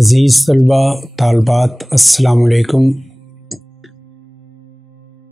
अज़ीज़ तलबा, तालबात असलकुम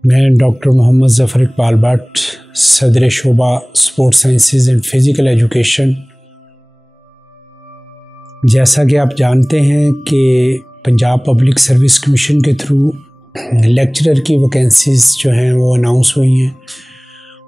मैं डॉक्टर मोहम्मद ज़फ़र इकबाल भट्ट, सदर शोबा sports sciences and physical education. जैसा कि आप जानते हैं कि पंजाब पब्लिक सर्विस कमीशन के थ्रू लेक्चरर की वैकेंसीज़ जो हैं वो अनाउंस हुई हैं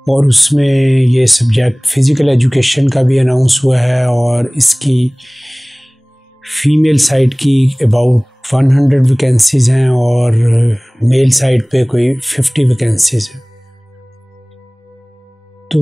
और उसमें ये सब्जेक्ट फ़िज़िकल एजुकेशन का भी अनाउंस हुआ है और इसकी फ़ीमेल साइड की अबाउट 100 वैकेंसीज़ हैं और मेल साइड पे कोई 50 वैकेंसीज़ हैं। तो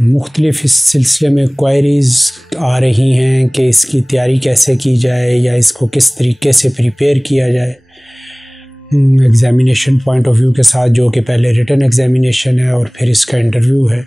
मुख्तलिफ़ इस सिलसिले में क्वायरीज़ आ रही हैं कि इसकी तैयारी कैसे की जाए या इसको किस तरीके से प्रिपेयर किया जाए। एग्ज़ामिनेशन पॉइंट ऑफ़ व्यू के साथ जो कि पहले रिटर्न एग्ज़ामिनेशन है और फिर इसका इंटरव्यू है।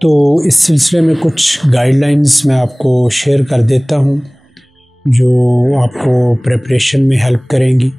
तो इस सिलसिले में कुछ गाइडलाइंस मैं आपको शेयर कर देता हूँ, जो आपको प्रिपरेशन में हेल्प करेंगी।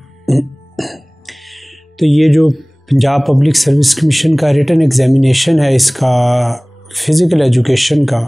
तो ये जो पंजाब पब्लिक सर्विस कमीशन का रिटर्न एग्ज़ामिनेशन है, इसका फ़िज़िकल एजुकेशन का,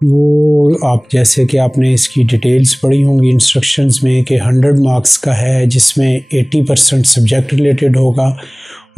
वो आप जैसे कि आपने इसकी डिटेल्स पढ़ी होंगी इंस्ट्रक्शंस में कि हंड्रेड मार्क्स का है, जिसमें एटी परसेंट सब्जेक्ट रिलेटेड होगा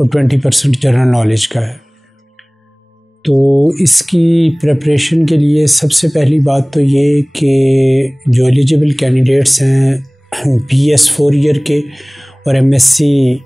और ट्वेंटी परसेंट जनरल नॉलेज का है। तो इसकी प्रिपरेशन के लिए सबसे पहली बात तो ये कि जो एलिजिबल कैंडिडेट्स हैं बी एस फोर ईयर के और एम एस सी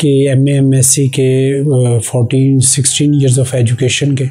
के एम एम एस सी के fourteen sixteen years of education के।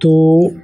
तो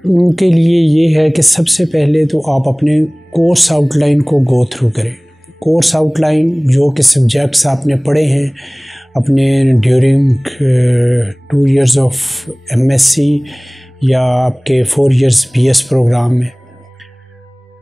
उनके लिए ये है कि सबसे पहले तो आप अपने कोर्स आउटलाइन को गो थ्रू करें। कोर्स आउटलाइन जो कि सब्जेक्ट्स आपने पढ़े हैं अपने during two years of MSc या आपके फोर इयर्स बीएस प्रोग्राम में।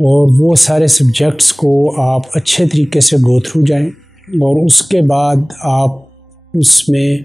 और वो सारे सब्जेक्ट्स को आप अच्छे तरीके से गो थ्रू जाएँ और उसके बाद आप उसमें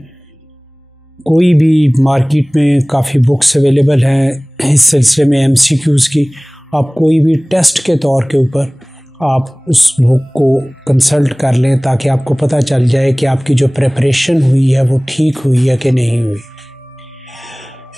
कोई भी मार्केट में काफ़ी बुक्स अवेलेबल हैं, इस सिलसिले में एम की, आप कोई भी टेस्ट के तौर के ऊपर आप उस बुक को कंसल्ट कर लें ताकि आपको पता चल जाए कि आपकी जो प्रेपरेशन हुई है वो ठीक हुई है कि नहीं हुई।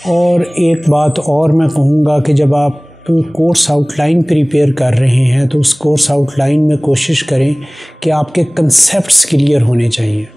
और एक बात और मैं कहूँगा कि जब आप कोर्स आउटलाइन प्रिपेयर कर रहे हैं तो उस कोर्स आउटलाइन में कोशिश करें कि आपके कंसेप्ट क्लियर होने चाहिए।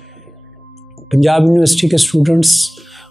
पंजाब यूनिवर्सिटी के स्टूडेंट्स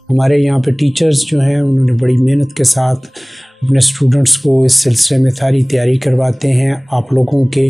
हमारे यहाँ पे टीचर्स जो हैं, उन्होंने बड़ी मेहनत के साथ अपने स्टूडेंट्स को इस सिलसिले में सारी तैयारी करवाते हैं। आप लोगों के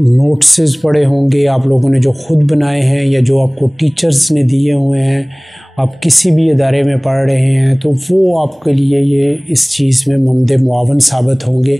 नोट्स पढ़े होंगे, आप लोगों ने जो ख़ुद बनाए हैं या जो आपको टीचर्स ने दिए हुए हैं, आप किसी भी इदारे में पढ़ रहे हैं तो वो आपके लिए ये इस चीज़ में ममद मुआवन साबित होंगे।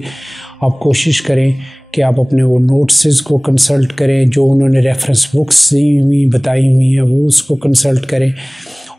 आप कोशिश करें कि आप अपने वो नोट्स को कंसल्ट करें, जो उन्होंने रेफरेंस बुक्स दी हुई, बताई हुई हैं, वो उसको कंसल्ट करें।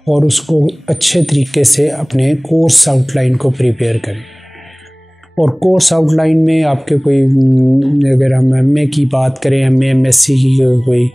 और उसको अच्छे तरीके से अपने कोर्स आउटलाइन को प्रिपेयर करें। और कोर्स आउटलाइन में आपके कोई अगर हम एम की बात करें एम एम एस सी की कोई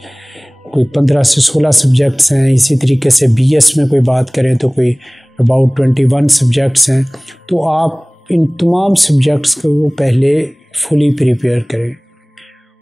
कोई पंद्रह से सोलह सब्जेक्ट्स हैं, इसी तरीके से बी एस में कोई बात करें तो कोई अबाउट ट्वेंटी वन सब्जेक्ट्स हैं तो आप इन तमाम सब्जेक्ट्स को पहले फुली प्रिपेयर करें।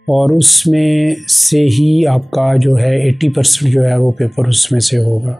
और उसमें से ही आपका जो है एट्टी परसेंट जो है वो पेपर उसमें से होगा।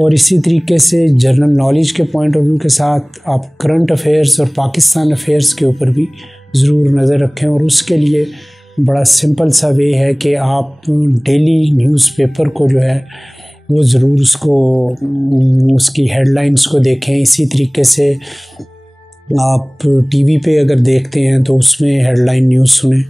और इसी तरीके से जनरल नॉलेज के पॉइंट ऑफ़ व्यू के साथ आप करंट अफेयर्स और पाकिस्तान अफेयर्स के ऊपर भी ज़रूर नज़र रखें और उसके लिए बड़ा सिंपल सा वे है कि आप डेली न्यूज़पेपर को जो है, वो ज़रूर उसको, उसकी हेडलाइंस को देखें। इसी तरीके से आप टीवी पे अगर देखते हैं तो उसमें हेडलाइन न्यूज़ सुने।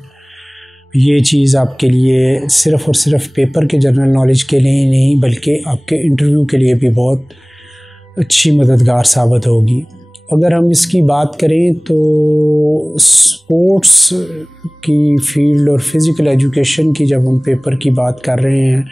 ये चीज़ आपके लिए सिर्फ़ और सिर्फ़ पेपर के जनरल नॉलेज के लिए ही नहीं, बल्कि आपके इंटरव्यू के लिए भी बहुत अच्छी मददगार साबित होगी। अगर हम इसकी बात करें तो स्पोर्ट्स की फ़ील्ड और फ़िज़िकल एजुकेशन की जब हम पेपर की बात कर रहे हैं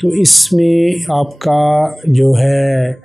तो इसमें आपका जो है,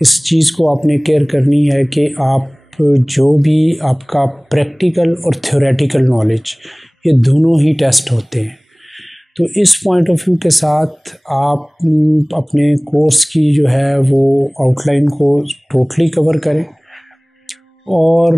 इस चीज़ को आपने केयर करनी है कि आप जो भी आपका प्रैक्टिकल और थ्योरेटिकल नॉलेज ये दोनों ही टेस्ट होते हैं। तो इस पॉइंट ऑफ़ व्यू के साथ आप अपने कोर्स की जो है वो आउटलाइन को टोटली कवर करें। और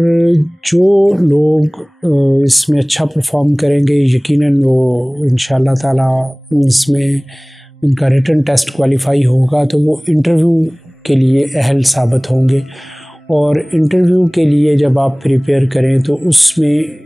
जो लोग इसमें अच्छा परफॉर्म करेंगे, यकीनन वो इन ताला इसमें उनका रिटर्न टेस्ट क्वालिफाई होगा तो वो इंटरव्यू के लिए अहल साबित होंगे। और इंटरव्यू के लिए जब आप प्रिपेयर करें तो उसमें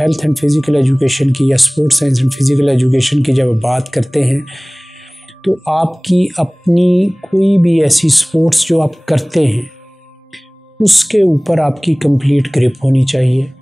हेल्थ एंड फ़िज़िकल एजुकेशन की या sports science and physical education की जब बात करते हैं तो आपकी अपनी कोई भी ऐसी स्पोर्ट्स जो आप करते हैं, उसके ऊपर आपकी कंप्लीट ग्रिप होनी चाहिए।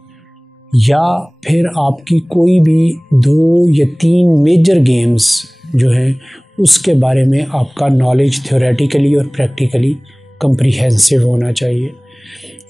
या फिर आपकी कोई भी दो या तीन मेजर गेम्स जो हैं, उसके बारे में आपका नॉलेज थ्योरेटिकली और प्रैक्टिकली कंप्रीहेंसिव होना चाहिए।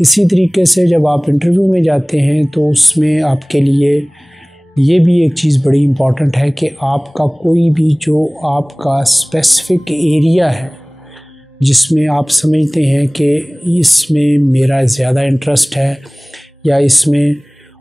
इसी तरीके से जब आप इंटरव्यू में जाते हैं तो उसमें आपके लिए ये भी एक चीज़ बड़ी इंपॉर्टेंट है कि आपका कोई भी जो आपका स्पेसिफिक एरिया है, जिसमें आप समझते हैं कि इसमें मेरा ज़्यादा इंटरेस्ट है या इसमें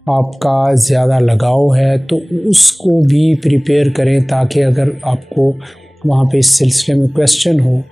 आपका ज़्यादा लगाव है तो उसको भी प्रिपेयर करें ताकि अगर आपको वहाँ पे इस सिलसिले में क्वेश्चन हो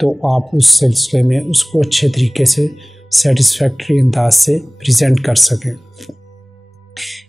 तो आप उस सिलसिले में उसको अच्छे तरीके से सेटिस्फैक्ट्री अंदाज से प्रेजेंट कर सकें।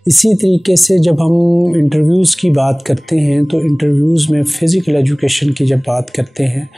इसी तरीके से जब हम इंटरव्यूज़ की बात करते हैं तो इंटरव्यूज़ में फ़िज़िकल एजुकेशन की जब बात करते हैं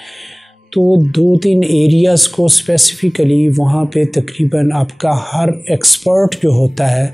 तो दो तीन एरियाज़ को स्पेसिफ़िकली वहाँ पे तकरीबन आपका हर एक्सपर्ट जो होता है,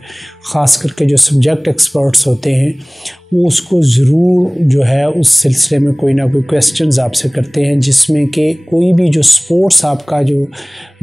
ख़ास करके जो सब्जेक्ट एक्सपर्ट्स होते हैं, वो उसको ज़रूर जो है उस सिलसिले में कोई ना कोई क्वेश्चंस आपसे करते हैं, जिसमें कि कोई भी जो स्पोर्ट्स आपका जो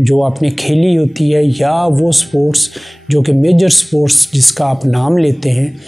जो आपने खेली होती है या वो स्पोर्ट्स जो कि मेजर स्पोर्ट्स जिसका आप नाम लेते हैं,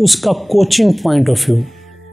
उसका कोचिंग पॉइंट ऑफ़ व्यू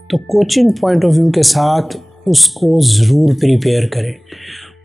तो कोचिंग पॉइंट ऑफ़ व्यू के साथ उसको ज़रूर प्रिपेयर करें।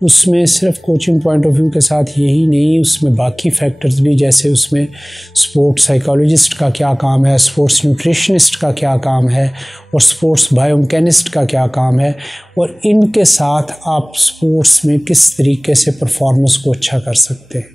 उसमें सिर्फ़ कोचिंग पॉइंट ऑफ़ व्यू के साथ यही नहीं, उसमें बाकी फैक्टर्स भी, जैसे उसमें स्पोर्ट्स साइकोलॉजिस्ट का क्या काम है स्पोर्ट्स न्यूट्रिशनिस्ट का क्या काम है, और स्पोर्ट्स बायोमकैनिस्ट का क्या काम है, और इनके साथ आप स्पोर्ट्स में किस तरीके से परफॉर्मेंस को अच्छा कर सकते हैं।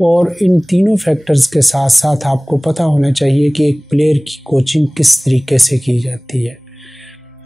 और इन तीनों फैक्टर्स के साथ साथ आपको पता होना चाहिए कि एक प्लेयर की कोचिंग किस तरीके से की जाती है।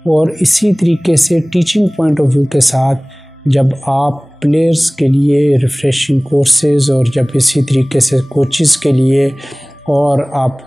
और इसी तरीके से टीचिंग पॉइंट ऑफ़ व्यू के साथ जब आप प्लेयर्स के लिए रिफ़्रेशिंग कोर्सेज और जब इसी तरीके से कोचेस के लिए और आप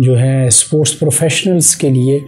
जो है स्पोर्ट्स प्रोफेशनल्स के लिए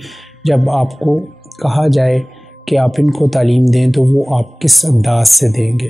जब आपको कहा जाए कि आप इनको तालीम दें तो वो आप किस अंदाज से देंगे।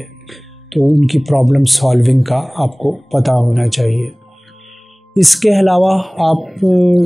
तो उनकी प्रॉब्लम सॉल्विंग का आपको पता होना चाहिए। इसके अलावा आप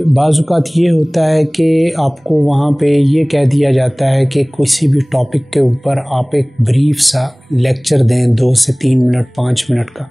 बाज़ात ये होता है कि आपको वहाँ पे ये कह दिया जाता है कि किसी भी टॉपिक के ऊपर आप एक ब्रीफ सा लेक्चर दें, दो से तीन मिनट पाँच मिनट का।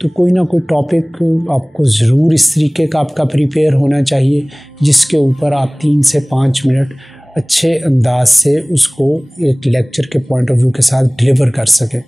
तो कोई ना कोई टॉपिक आपको ज़रूर इस तरीके का आपका प्रिपेयर होना चाहिए, जिसके ऊपर आप तीन से पाँच मिनट अच्छे अंदाज से उसको एक लेक्चर के पॉइंट ऑफ़ व्यू के साथ डिलीवर कर सकें।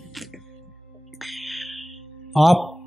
आप,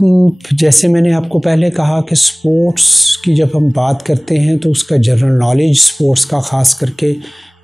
जैसे मैंने आपको पहले कहा कि स्पोर्ट्स की जब हम बात करते हैं तो उसका जनरल नॉलेज स्पोर्ट्स का, ख़ास करके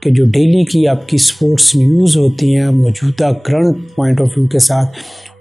कि जो डेली की आपकी स्पोर्ट्स न्यूज़ होती हैं, मौजूदा करंट पॉइंट ऑफ़ व्यू के साथ,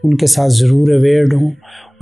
उनके साथ ज़रूर अवेयर्ड हों।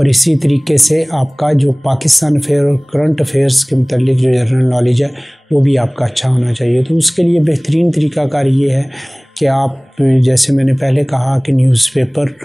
और इसी तरीके से आपका जो पाकिस्तान अफेयर और करंट अफेयर्स के मतलब जो जनरल नॉलेज है, वो भी आपका अच्छा होना चाहिए। तो उसके लिए बेहतरीन तरीक़ाकार ये है कि आप, जैसे मैंने पहले कहा कि न्यूज़पेपर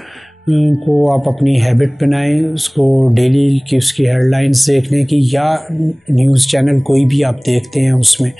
को आप अपनी हैबिट बनाएँ, उसको डेली की उसकी हेडलाइंस देखने की, या न्यूज़ चैनल कोई भी आप देखते हैं उसमें।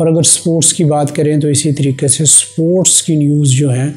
और अगर स्पोर्ट्स की बात करें तो इसी तरीके से स्पोर्ट्स की न्यूज़ जो है,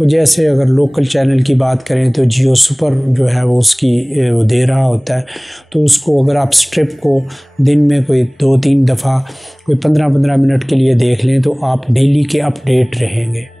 वो जैसे अगर लोकल चैनल की बात करें तो जियो सुपर जो है, वो उसकी वो दे रहा होता है। तो उसको अगर आप स्ट्रिप को दिन में कोई दो तीन दफ़ा, कोई पंद्रह पंद्रह मिनट के लिए देख लें तो आप डेली के अपडेट रहेंगे।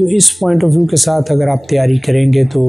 तो इस पॉइंट ऑफ़ व्यू के साथ अगर आप तैयारी करेंगे तो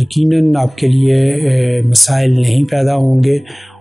यकीनन आपके लिए मसाइल नहीं पैदा होंगे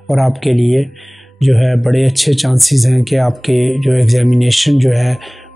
और आपके लिए जो है बड़े अच्छे चांसेस हैं कि आपके जो एग्ज़ामिनेशन जो है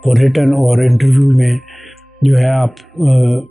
वो रिटर्न और इंटरव्यू में जो है आप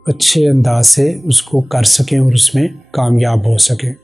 अच्छे अंदाज से उसको कर सकें और उसमें कामयाब हो सकें।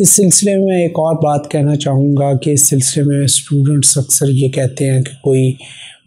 इस सिलसिले में एक और बात कहना चाहूँगा कि इस सिलसिले में स्टूडेंट्स अक्सर ये कहते हैं कि कोई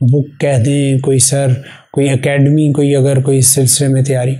बुक कह दें, कोई सर कोई एकेडमी कोई अगर कोई इस सिलसिले में तैयारी।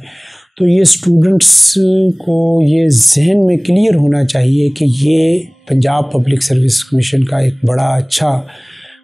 तो ये स्टूडेंट्स को ये जहन में क्लियर होना चाहिए कि ये पंजाब पब्लिक सर्विस कमीशन का एक बड़ा अच्छा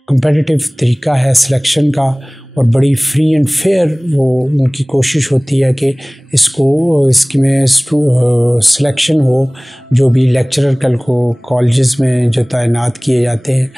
कंपेटिटिव तरीका है सिलेक्शन का। और बड़ी फ्री एंड फेयर वो उनकी कोशिश होती है कि इसको, इसकी में सिलेक्शन हो, जो भी लेक्चरर कल को कॉलेज़ में जो तैनात किए जाते हैं।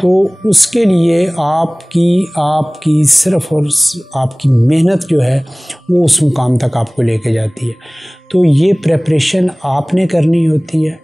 तो उसके लिए आपकी आपकी सिर्फ़ और आपकी मेहनत जो है, वो उस मुकाम तक आपको लेके जाती है। तो ये प्रेपरेशन आपने करनी होती है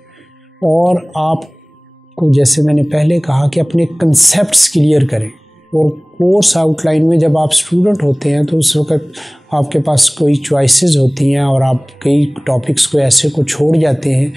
और आपको, जैसे मैंने पहले कहा कि अपने कंसेप्ट क्लियर करें। और कोर्स आउटलाइन में जब आप स्टूडेंट होते हैं तो उस वक्त आपके पास कोई चॉइसेस होती हैं और आप कई टॉपिक्स को ऐसे को छोड़ जाते हैं,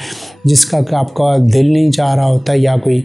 जिसका आपका दिल नहीं चाह रहा होता या कोई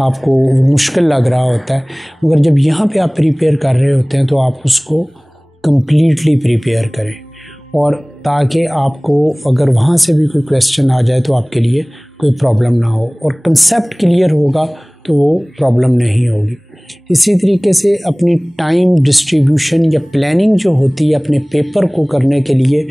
आपको मुश्किल लग रहा होता है। मगर जब यहाँ पे आप प्रिपेयर कर रहे होते हैं तो आप उसको कम्प्लीटली प्रिपेयर करें। और ताकि आपको अगर वहाँ से भी कोई क्वेश्चन आ जाए तो आपके लिए कोई प्रॉब्लम ना हो। और कंसेप्ट क्लियर होगा तो वो प्रॉब्लम नहीं होगी। इसी तरीके से अपनी टाइम डिस्ट्रीब्यूशन या प्लानिंग जो होती है अपने पेपर को करने के लिए,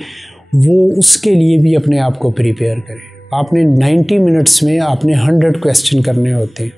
वो उसके लिए भी अपने आप को प्रिपेयर करें। आपने 90 मिनट्स में आपने 100 क्वेश्चन करने होते हैं।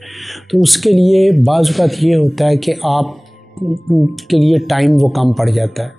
तो उसके लिए बाज़ात ये होता है कि आप, के लिए टाइम वो कम पड़ जाता है।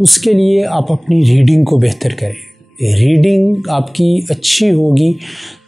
उसके लिए आप अपनी रीडिंग को बेहतर करें। रीडिंग आपकी अच्छी होगी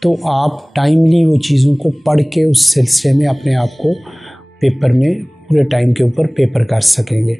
तो आप टाइमली वो चीज़ों को पढ़ के उस सिलसिले में अपने आप को पेपर में, पूरे टाइम के ऊपर पेपर कर सकेंगे।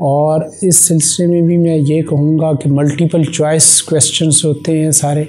और इस सिलसिले में भी मैं ये कहूँगा कि मल्टीपल चॉइस क्वेश्चंस होते हैं सारे,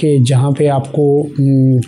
कि जहाँ पे आपको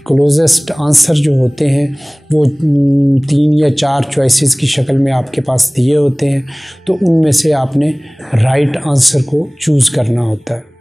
क्लोजेस्ट आंसर जो होते हैं, वो तीन या चार चॉइसेस की शक्ल में आपके पास दिए होते हैं तो उनमें से आपने राइट right आंसर को चूज़ करना होता है।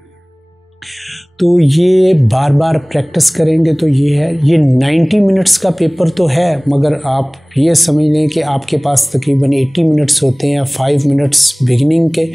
तो ये बार बार प्रैक्टिस करेंगे तो ये है। ये 90 मिनट्स का पेपर तो है, मगर आप ये समझ लें कि आपके पास तकरीबन 80 मिनट्स होते हैं फाइव मिनट्स बिगनिंग के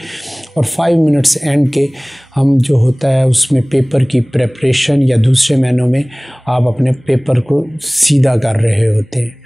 और फाइव मिनट्स एंड के। हम जो होता है उसमें पेपर की प्रेपरेशन या दूसरे महीनों में आप अपने पेपर को सीधा कर रहे होते हैं।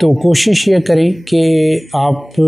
तो कोशिश ये करें कि आप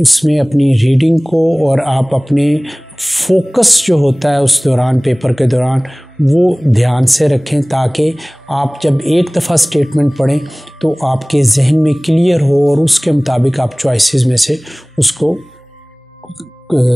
उसमें अपनी रीडिंग को और आप अपने फोकस जो होता है उस दौरान पेपर के दौरान, वो ध्यान से रखें ताकि आप जब एक दफ़ा स्टेटमेंट पढ़ें तो आपके जहन में क्लियर हो और उसके मुताबिक आप चॉइसेस में से उसको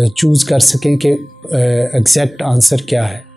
चूज़ कर सकें कि एग्जैक्ट आंसर क्या है।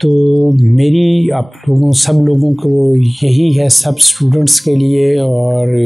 तो मेरी आप लोगों, सब लोगों को यही है, सब स्टूडेंट्स के लिए और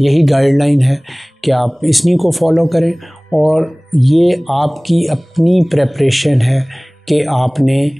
यही गाइडलाइन है कि आप इसनी को फॉलो करें और ये आपकी अपनी प्रेपरेशन है कि आपने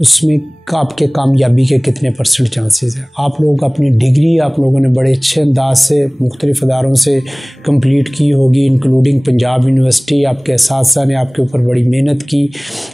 उसमें आपके कामयाबी के कितने परसेंट चांसेस हैं। आप लोग अपनी डिग्री आप लोगों ने बड़े अच्छे अंदाज से, मुख्तलिफ़ अदारों से कंप्लीट की होगी इंक्लूडिंग पंजाब यूनिवर्सिटी आपके इस ने आपके ऊपर बड़ी मेहनत की।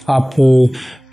आप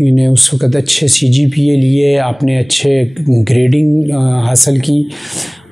ने उस वक़्त अच्छे सी जी पी ए लिए, आपने अच्छे ग्रेडिंग हासिल की।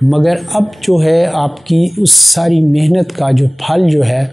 मगर अब जो है आपकी उस सारी मेहनत का जो फल जो है,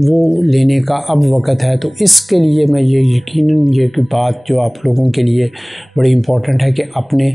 वो लेने का अब वक्त है। तो इसके लिए मैं ये यकीनन, ये बात जो आप लोगों के लिए बड़ी इम्पोर्टेंट है कि अपने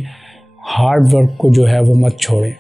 हार्ड वर्क को जो है वो मत छोड़ें।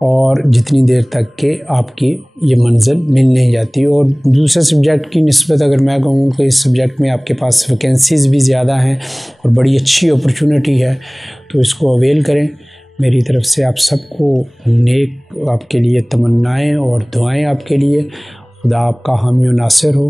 और जितनी देर तक के आपकी ये मंजिल मिल नहीं जाती। और दूसरे सब्जेक्ट की नस्बत अगर मैं कहूँ कि इस सब्जेक्ट में आपके पास वैकेंसीज़ भी ज़्यादा हैं और बड़ी अच्छी अपॉर्चुनिटी है तो इसको अवेल करें। मेरी तरफ़ से आप सबको नेक आपके लिए तमन्नाएँ और दुआएँ आपके लिए। खुदा आपका हामी नासिर हो।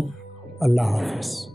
अल्लाह हाफ़